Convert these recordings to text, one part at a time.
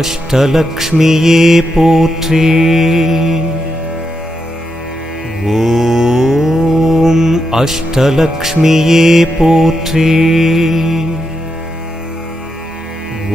अष्टलक्ष्मिये पोत्री। ॐ अष्टलक्ष्मिये पोत्री।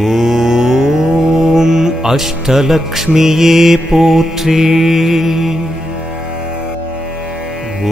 ॐ अष्टलक्ष्मिये पोत्री।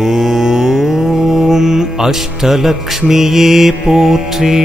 ॐ अष्टलक्ष्मिये पोत्री।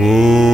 ॐ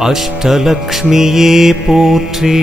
अष्टलक्ष्मिये पोत्री।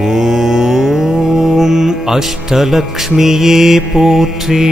ॐ अष्टलक्ष्मिये पोत्री।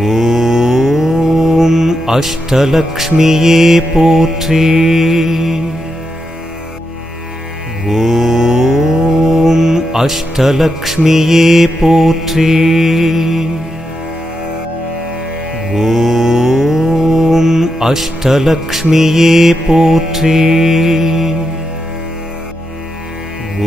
ॐ अष्टलक्ष्मिये पोत्री। ॐ अष्टलक्ष्मिये पोत्री। ॐ अष्टलक्ष्मिये पोत्री।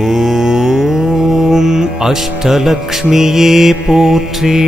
ॐ अष्टलक्ष्मिये पोत्री।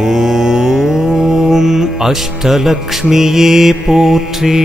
ॐ अष्टलक्ष्मिये पोत्री।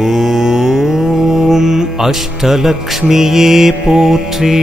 ॐ अष्टलक्ष्मिये पोत्री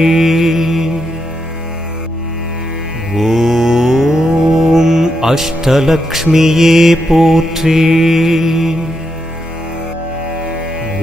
ॐ अष्टलक्ष्मिये पोत्री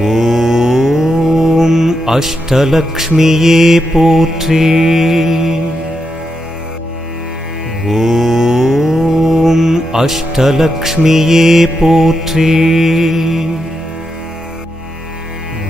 ॐ अष्टलक्ष्मिये पोत्री ॐ अष्टलक्ष्मिये पोत्री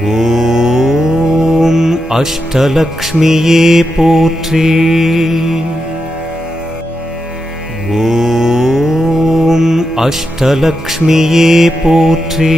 ॐ अष्टलक्ष्मिये पोत्री ॐ अष्टलक्ष्मिये पोत्री।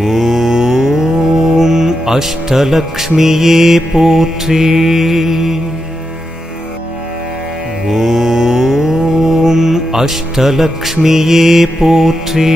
ॐ अष्टलक्ष्मिये पोत्री। ॐ अष्टलक्ष्मिये पोत्री।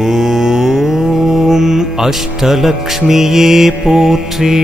ॐ अष्टलक्ष्मिये पोत्री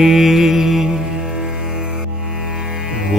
ॐ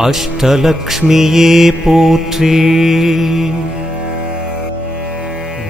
अष्टलक्ष्मिये पोत्री।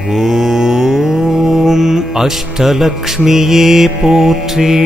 ॐ अष्टलक्ष्मिये पोत्री।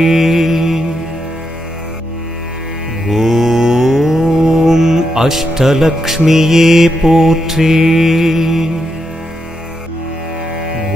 ॐ अष्टलक्ष्मिये पोत्री।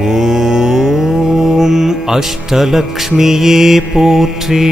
ॐ अष्टलक्ष्मिये पोत्री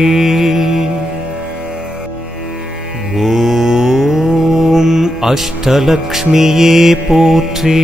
ॐ अष्टलक्ष्मिये पोत्री।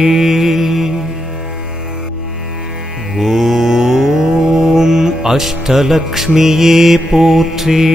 ॐ अष्टलक्ष्मिये पोत्री।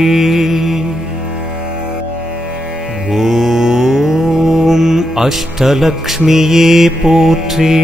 ॐ अष्टलक्ष्मिये पोत्री।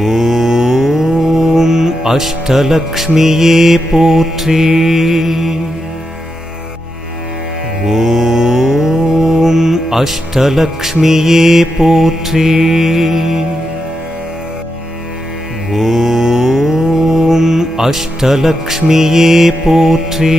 ॐ अष्टलक्ष्मिये पोत्री ॐ अष्टलक्ष्मिये पोत्री। ॐ अष्टलक्ष्मिये पोत्री।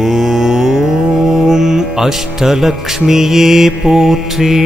ॐ अष्टलक्ष्मिये पोत्री।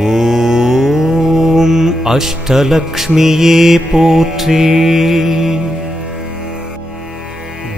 ॐ अष्टलक्ष्मिये पोत्री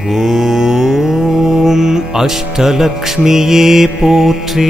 ॐ अष्टलक्ष्मिये पोत्री।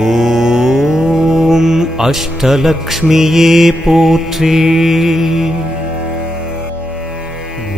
ॐ अष्टलक्ष्मिये पोत्री।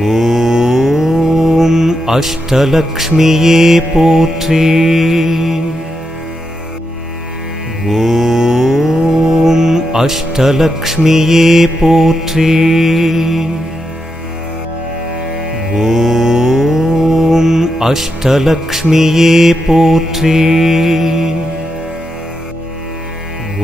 ॐ अष्टलक्ष्मिये पोत्री। ॐ अष्टलक्ष्मिये पोत्री ॐ अष्टलक्ष्मिये पोत्री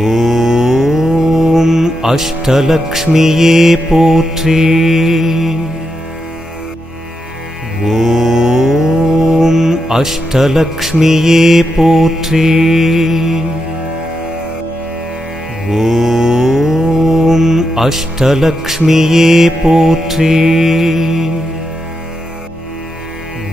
ॐ अष्टलक्ष्मिये पोत्री ॐ अष्टलक्ष्मिये पोत्री ॐ अष्टलक्ष्मिये पोत्री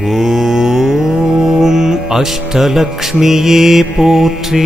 ॐ अष्टलक्ष्मिये पोत्री।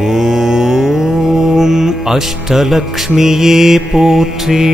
ॐ अष्टलक्ष्मिये पोत्री।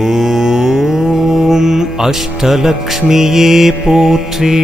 ॐ अष्टलक्ष्मिये पोत्री।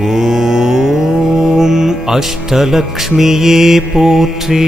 ॐ अष्टलक्ष्मिये पोत्री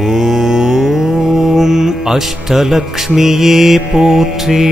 ॐ अष्टलक्ष्मिये पोत्री।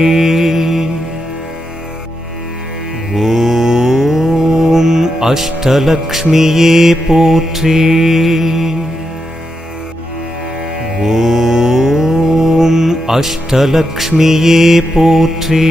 ॐ अष्टलक्ष्मिये पोत्री। ॐ अष्टलक्ष्मिये पोत्री।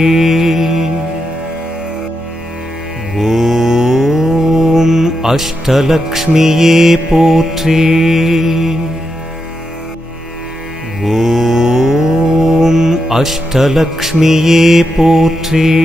ॐ अष्टलक्ष्मिये पोत्री ॐ अष्टलक्ष्मिये पोत्री।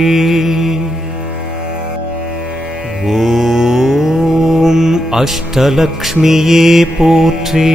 ॐ अष्टलक्ष्मिये पोत्री।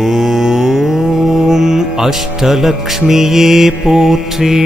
ॐ अष्टलक्ष्मिये पोत्री।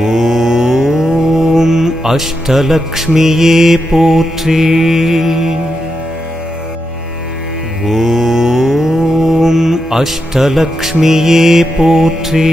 ॐ अष्टलक्ष्मिये पोत्री ॐ अष्टलक्ष्मिये पोत्री।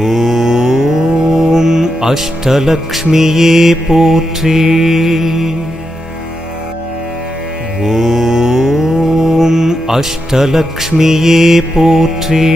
ॐ अष्टलक्ष्मिये पोत्री। ॐ अष्टलक्ष्मिये पोत्री।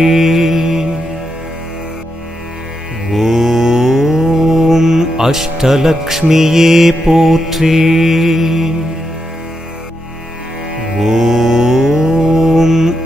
ॐ अष्टलक्ष्मिये पोत्री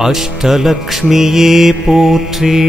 अष्टलक्ष्मिये पोत्री।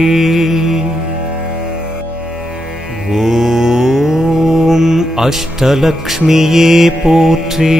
ॐ अष्टलक्ष्मिये पोत्री।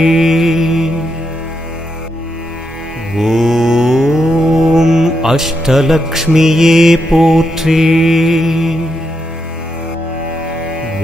ॐ अष्टलक्ष्मिये पोत्री।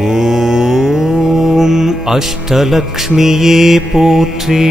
ॐ अष्टलक्ष्मिये पोत्री।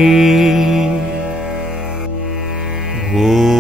ॐ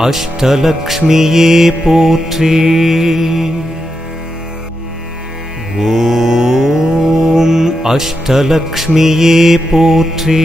अष्टलक्ष्मिये पोत्री। ॐ अष्टलक्ष्मिये पोत्री।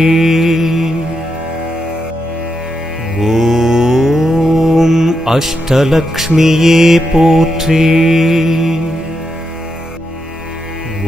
ॐ अष्टलक्ष्मिये पोत्री।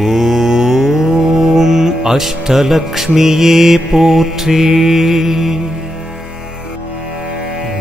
ॐ अष्टलक्ष्मिये पोत्री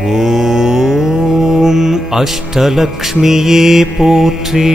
ॐ अष्टलक्ष्मिये पोत्री।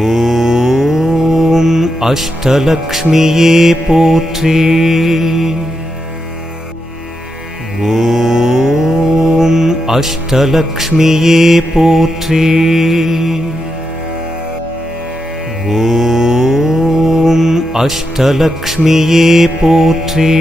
ॐ अष्टलक्ष्मिये पोत्री। ॐ अष्टलक्ष्मिये पोत्री। ॐ अष्टलक्ष्मिये पोत्री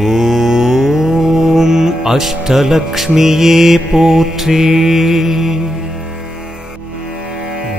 ॐ अष्टलक्ष्मिये पोत्री।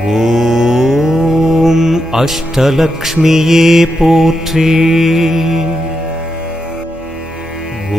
ॐ अष्टलक्ष्मिये पोत्री।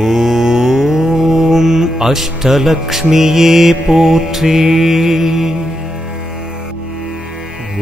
ॐ अष्टलक्ष्मिये पोत्री।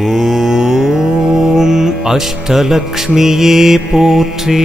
ॐ अष्टलक्ष्मिये पोत्री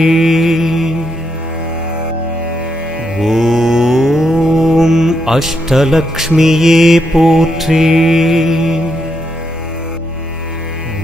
ॐ अष्टलक्ष्मिये पोत्री।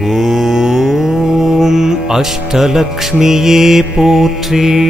ॐ अष्टलक्ष्मिये पोत्री।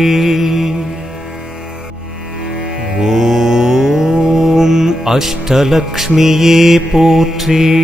ॐ अष्टलक्ष्मिये पोत्री।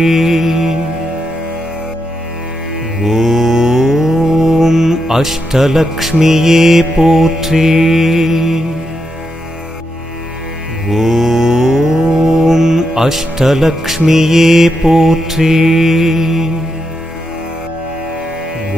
ॐ अष्टलक्ष्मिये पोत्री ॐ अष्टलक्ष्मिये पोत्री।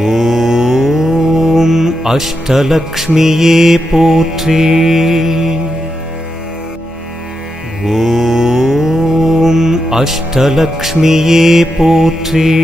ॐ अष्टलक्ष्मिये पोत्री। ॐ अष्टलक्ष्मिये पोत्री।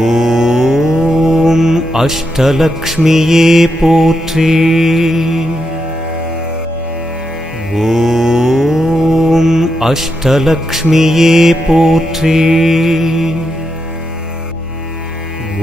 ॐ अष्टलक्ष्मिये पोत्री ॐ अष्टलक्ष्मिये पोत्री।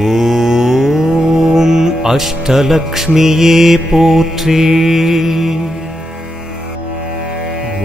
ॐ अष्टलक्ष्मिये पोत्री।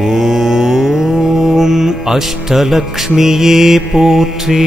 ॐ अष्टलक्ष्मिये पोत्री।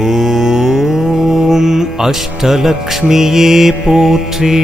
ॐ अष्टलक्ष्मिये पोत्री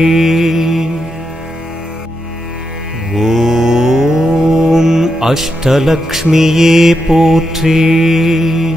ॐ अष्टलक्ष्मिये पोत्री।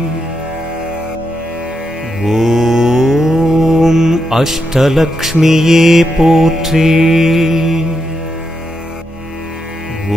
ॐ अष्टलक्ष्मिये पोत्री।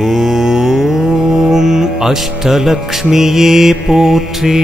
ॐ अष्टलक्ष्मिये पोत्री।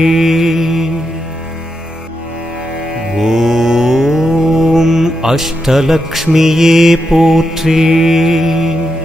ॐ अष्टलक्ष्मिये पोत्री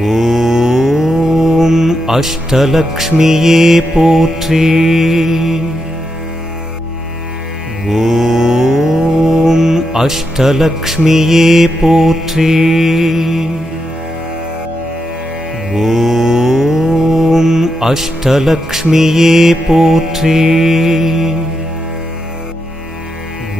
ॐ अष्टलक्ष्मिये पोत्री। ॐ अष्टलक्ष्मिये पोत्री। ॐ अष्टलक्ष्मिये पोत्री।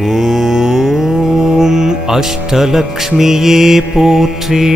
ॐ अष्टलक्ष्मिये पोत्री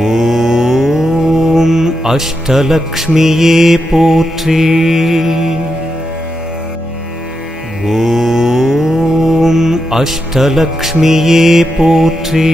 ॐ अष्टलक्ष्मिये पोत्री। ॐ अष्टलक्ष्मिये पोत्री।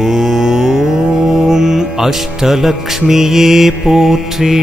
ॐ अष्टलक्ष्मिये पोत्री।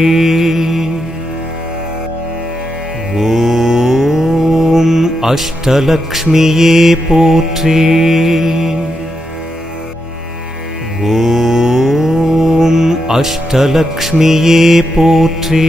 ॐ अष्टलक्ष्मिये पोत्री ॐ अष्टलक्ष्मिये पोत्री।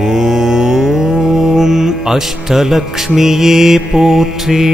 ॐ अष्टलक्ष्मिये पोत्री।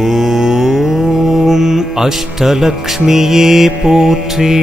ॐ अष्टलक्ष्मिये पोत्री।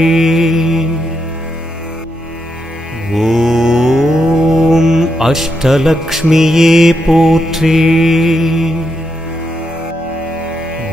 ॐ अष्टलक्ष्मिये पोत्री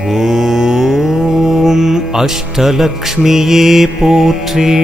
ॐ अष्टलक्ष्मिये पोत्री।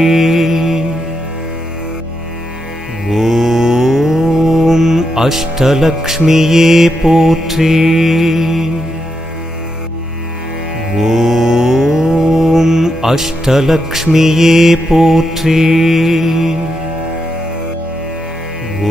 ॐ अष्टलक्ष्मिये पोत्री। ॐ अष्टलक्ष्मिये पोत्री।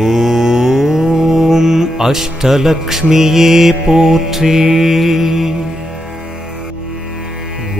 ॐ अष्टलक्ष्मिये पोत्री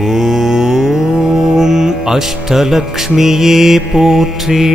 ॐ अष्टलक्ष्मिये पोत्री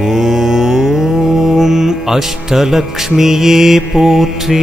ॐ अष्टलक्ष्मिये पोत्री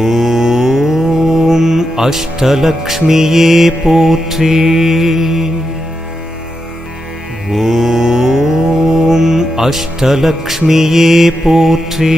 ॐ अष्टलक्ष्मिये पोत्री ॐ अष्टलक्ष्मिये पोत्री